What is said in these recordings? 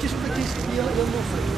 Keşke keşke bir yan- yanında olsaydı.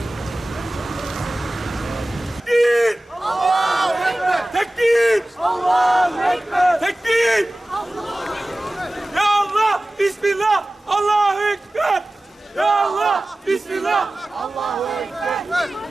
Tekbir! Allahu Ekber! Ya Allah! Bismillah! Allahu Ekber! Ya Allah! Bismillah! Tekbir!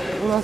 Ne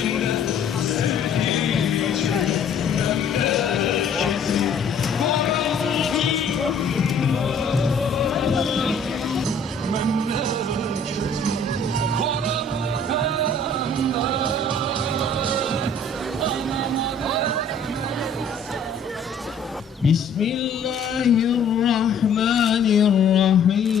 بسم الله الرحمن الرحيم.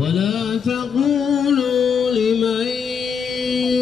ولا تقولوا لمن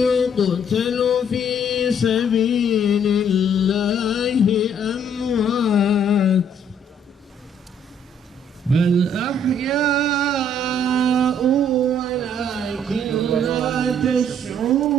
يقتل في سبيل الله أموات. بل أحياء Resul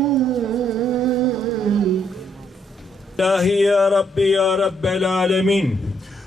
ya Rabbi ya Rabbel Alemin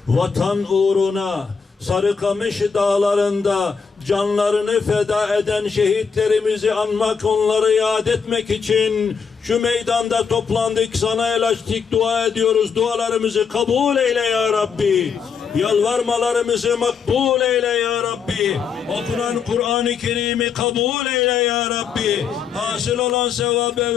Vatan uğruna Sarıkamış dağlarında canlarını feda eden şehitlerimizi anmak, onları yad etmek için şu meydanda toplandık, sana el elastik dua ediyoruz. Dualarımızı kabul eyle ya Rabbi. Yalvarmalarımızı makbul eyle ya Rabbi. Okunan Kur'an-ı Kerim'i kabul eyle ya Rabbi. Hasıl olan sevabı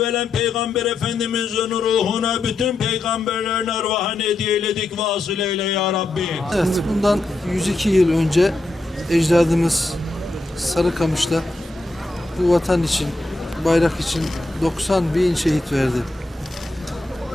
veren Peygamber Efendimizin ruhuna bütün peygamberlerin arvahını hediye eyledik vasıl eyle ya Rabbi. Evet, bundan 102 yıl önce ecdadımız Sarıkamış'ta bu vatan için, bayrak için 90 bin şehit verdi.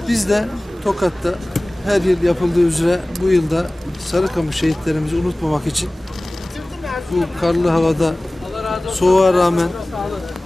Biz de Tokat'ta her yıl yapıldığı üzere bu yılda Sarıkamış şehitlerimizi unutmamak için bu karlı havada soğuğa rağmen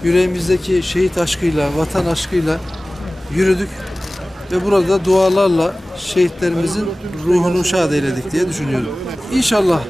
yüreğimizdeki şehit aşkıyla, vatan aşkıyla yürüdük ve burada dualarla şehitlerimizin ruhunu şad eyledik diye düşünüyorum. İnşallah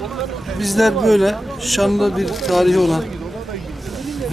bizler böyle şanlı bir tarihi olan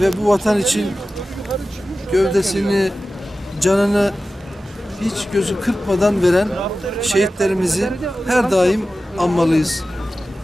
ve bu vatan için gövdesini, canını hiç gözü kırpmadan veren şehitlerimizi her daim anmalıyız.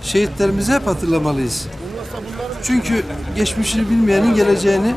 Şehitlerimizi hep hatırlamalıyız. Çünkü geçmişini bilmeyenin geleceğini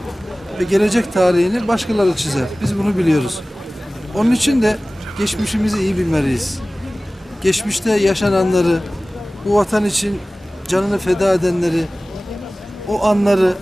ve gelecek tarihini başkaları çizer. Biz bunu biliyoruz. Onun için de geçmişimizi iyi bilmeliyiz. Geçmişte yaşananları, bu vatan için canını feda edenleri, o anları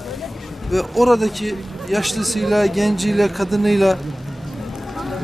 ve oradaki yaşlısıyla, genciyle, kadınıyla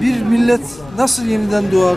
bir millet nasıl yeniden doğar,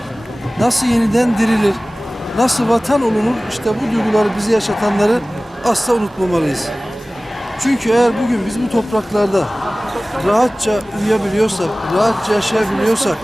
nasıl yeniden dirilir, nasıl vatan olunur işte bu duyguları bize yaşatanları asla unutmamalıyız. Çünkü eğer bugün biz bu topraklarda rahatça uyuyabiliyorsak, rahatça yaşayabiliyorsak,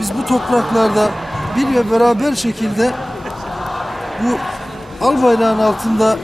biz bu topraklarda bir ve beraber şekilde bu al bayrağın altında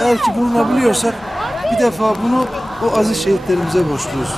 eğer ki bulunabiliyorsak bir defa bunu o aziz şehitlerimize borçluyuz.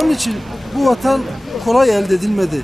Onun için bu vatan kolay elde edilmedi.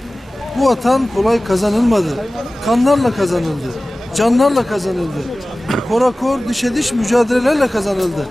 Bu vatan kolay kazanılmadı. Kanlarla kazanıldı. Canlarla kazanıldı. Korakor dişe diş mücadelelerle kazanıldı.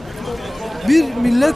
Bir millet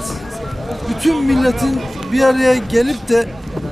bütün milletin bir araya gelip de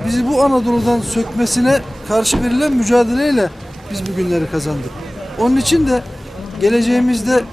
bizi bu Anadolu'dan sökmesine karşı verilen mücadeleyle biz bu günleri kazandık. Onun için de geleceğimizde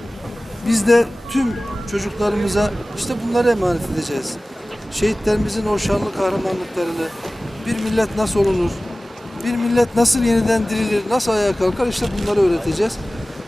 biz de tüm çocuklarımıza işte bunları emanet edeceğiz. Şehitlerimizin o şanlı kahramanlıklarını, bir millet nasıl olunur, bir millet nasıl yeniden dirilir, nasıl ayağa kalkar işte bunları öğreteceğiz.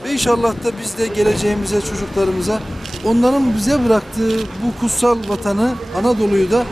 Ve inşallah da biz de geleceğimize, çocuklarımıza onların bize bıraktığı bu kutsal vatanı Anadolu'yu da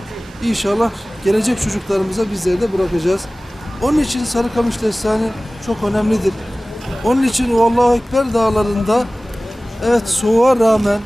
inşallah gelecek çocuklarımıza bizler de bırakacağız. Onun için Sarıkamış Destanı çok önemlidir. Onun için o Allahu Ekber dağlarında evet soğuğa rağmen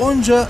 onca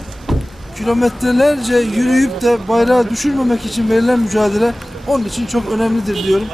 kilometrelerce yürüyüp de bayrağı düşürmemek için verilen mücadele onun için çok önemlidir diyorum.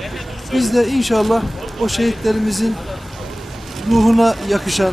Biz de inşallah o şehitlerimizin ruhuna yakışan,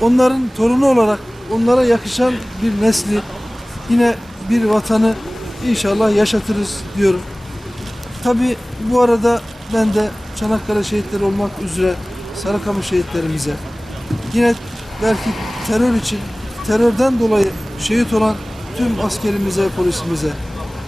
onların torunu olarak onlara yakışan bir nesli, yine bir vatanı inşallah yaşatırız diyorum. Tabi bu arada ben de Çanakkale şehitleri olmak üzere Sarıkamış şehitlerimize, yine belki terör için, terörden dolayı şehit olan tüm askerimize, polisimize,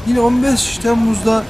yine 15 Temmuz'da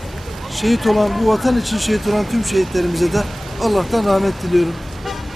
şehit olan, bu vatan için şehit olan tüm şehitlerimize de Allah'tan rahmet diliyorum.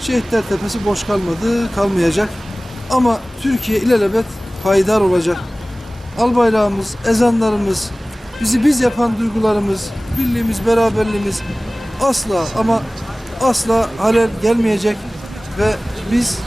Şehitler tepesi boş kalmadı, kalmayacak. Ama Türkiye ilelebet payidar olacak. Al bayrağımız, ezanlarımız, bizi biz yapan duygularımız, birliğimiz, beraberliğimiz asla ama asla halel gelmeyecek ve biz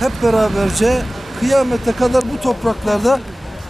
hep beraberce kıyamete kadar bu topraklarda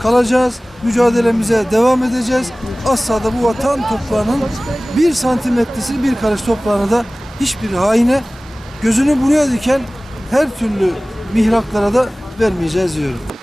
kalacağız. Mücadelemize devam edeceğiz. Asla da bu vatan toprağının bir santimetresi bir karış toprağını da hiçbir haine gözünü buraya diken her türlü mihraklara da vermeyeceğiz diyorum.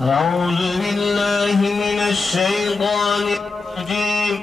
أعوذ بالله من الشيطان الرجيم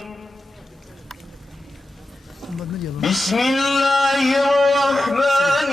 بسم الله الرحمن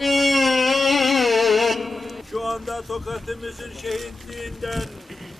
الرحيم Şu anda Tokat'ımızın şehitliğinden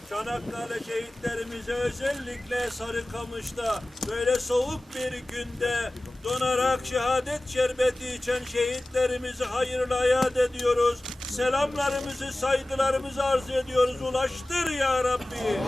Çanakkale şehitlerimize özellikle Sarıkamış'ta böyle soğuk bir günde donarak şehadet şerbeti içen şehitlerimizi hayırla yad ediyoruz. Selamlarımızı, saygılarımızı arz ediyoruz. Ulaştır ya Rabbi.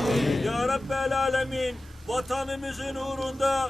Ya Rabbel Alemin vatanımızın uğrunda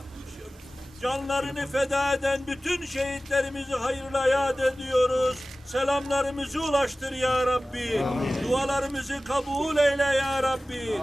Canlarını feda eden bütün şehitlerimizi hayırla yad ediyoruz. Selamlarımızı ulaştır ya Rabbi. Dualarımızı kabul eyle ya Rabbi.